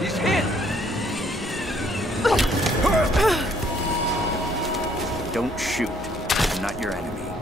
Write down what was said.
He's hit! Don't shoot. I'm not your enemy.